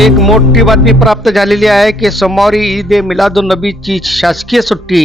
एक मोठी बातमी प्राप्त झालेली आहे की सोमवारी ईद ए मिलादुन नबीची शासकीय सुट्टी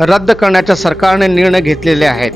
रद्द करण्याचा सरकारने निर्णय घेतलेले आहेत.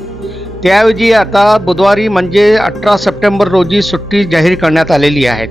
त्याऐवजी आता बुधवारी म्हणजे अठरा सप्टेंबर रोजी सुट्टी जाहीर करण्यात आलेली आहे.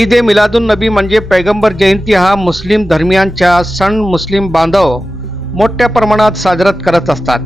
ईद ए मिलादुन नबी म्हणजे पैगंबर जयंती हा मुस्लिम धर्मियांच्या सण मुस्लिम बांधव मोठ्या प्रमाणात साजरा करत असतात.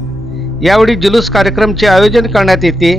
यावेळी जुलूस कार्यक्रमचे आयोजन करण्यात येते.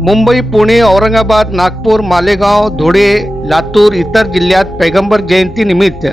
मुंबई पुणे औरंगाबाद नागपूर मालेगाव धुळे लातूर इतर जिल्ह्यात पैगंबर जयंतीनिमित्त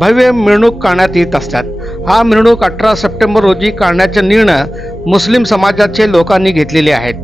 भव्य मिरवणूक काढण्यात येत असतात. हा मिरवणूक अठरा सप्टेंबर रोजी काढण्याचा निर्णय मुस्लिम समाजाचे लोकांनी घेतलेले आहेत.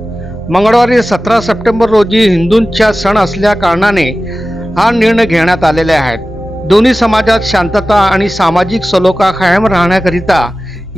मंगळवारी सतरा सप्टेंबर रोजी हिंदूंच्या सण असल्या कारणाने हा निर्णय घेण्यात आलेले आहेत दोन्ही समाजात शांतता आणि सामाजिक सलोखा कायम राहण्याकरिता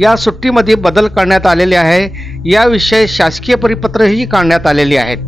या सुट्टीमध्ये बदल करण्यात आलेले आहे. याविषयी शासकीय परिपत्रही काढण्यात आलेली आहेत.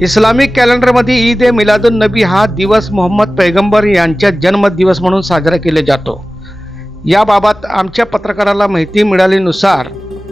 इस्लामिक कॅलेंडरमध्ये ईद ए मिलादुन नबी हा दिवस मोहम्मद पैगंबर यांच्या जन्मदिवस म्हणून साजरा केला जातो. याबाबत आमच्या पत्रकाराला माहिती मिळालीनुसार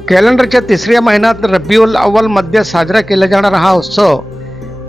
कॅलेंडरच्या तिसऱ्या महिन्यात रब्बिउल अव्वलमध्ये साजरा केला जाणारा हा उत्सव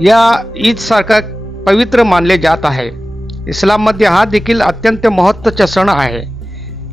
या ईदसारखा पवित्र मानले जात आहे. इस्लाममध्ये हा देखील अत्यंत महत्त्वाचा सण आहे.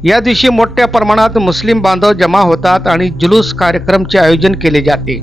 या दिवशी मोठ्या प्रमाणात मुस्लिम बांधव जमा होतात आणि जुलूस कार्यक्रमचे आयोजन केले जाते.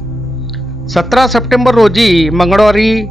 सतरा सप्टेंबर रोजी मंगळवारी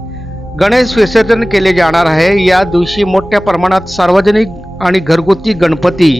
गणेश विसर्जन केले जाणार आहे. या दिवशी मोठ्या प्रमाणात सार्वजनिक आणि घरगुती गणपती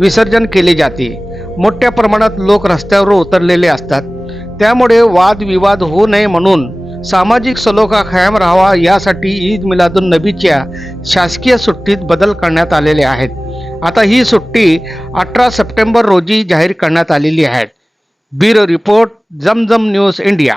विसर्जन केले जाते. मोठ्या प्रमाणात लोक रस्त्यावर उतरलेले असतात. त्यामुळे वादविवाद होऊ नये म्हणून सामाजिक सलोखा कायम राहावा यासाठी ईद मिलादुन नबीच्या शासकीय सुट्टीत बदल करण्यात आलेले आहेत. आता ही सुट्टी अठरा सप्टेंबर रोजी जाहीर करण्यात आलेली आहे. ब्युरो रिपोर्ट जमजम न्यूज इंडिया.